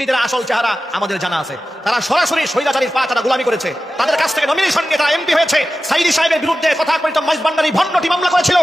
সুন্নিদের আসল চেহারা আমাদের জানা আছে। তারা সরাসরি সৈদাচারীর পা তারা গোলামি করেছে। তাদের কাছ থেকে নমিনেশন নিয়ে তারা এমপি হয়েছে। সাইদি সাহেবের বিরুদ্ধে কথা করিত মাইজবান্ডারি ভণ্ডটি মামলা করেছিল।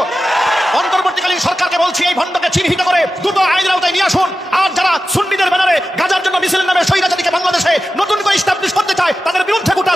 অন্তর্বর্তীকালীন সরকারকে বলছি, এই ভণ্ডকে চিহ্নিত করে দ্রুত আইনের আওতায় নিয়ে আসুন। আর যারা সুন্নিদের ব্যানারে গাজার জন্য মিছিলের নামে সৈদাচারীকে বাংলাদেশে নতুন করে ইস্টাবলিশ করতে চায়, তাদের বিরুদ্ধে গোটা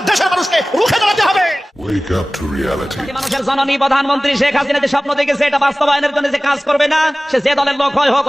মানুষের জননী প্রধানমন্ত্রী শেখ হাসিনা যে স্বপ্ন দেখেছে এটা বাস্তবায়নের জন্য যে কাজ করবে না সে যে দলের লোক হয় হোক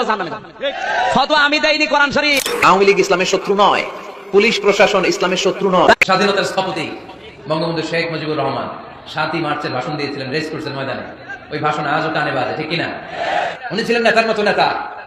ফতোয়া আমি দেইনি কোরআন শরীফ। আওয়ামী লীগ ইসলামের শত্রু নয় পুলিশ প্রশাসন ইসলামের শত্রু নয়। স্বাধীনতার স্থপতি বঙ্গবন্ধু শেখ মুজিবুর রহমান সাতই মার্চের ভাষণ দিয়েছিলেন রেস কোর্সের ময়দানে। ওই ভাষণ আজও কানে বাজে ঠিক কিনা? উনি ছিলেন নেতার মতো নেতা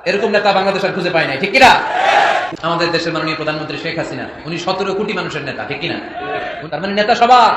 এরকম নেতা বাংলাদেশ আর খুঁজে পায় নাই ঠিক কিনা? আমাদের দেশের মাননীয় প্রধানমন্ত্রী শেখ হাসিনা উনি সতেরো কোটি মানুষের নেতা ঠিক কিনা? তার মানে নেতা সবার।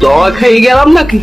দোয়া খেয়ে গেলাম নাকি?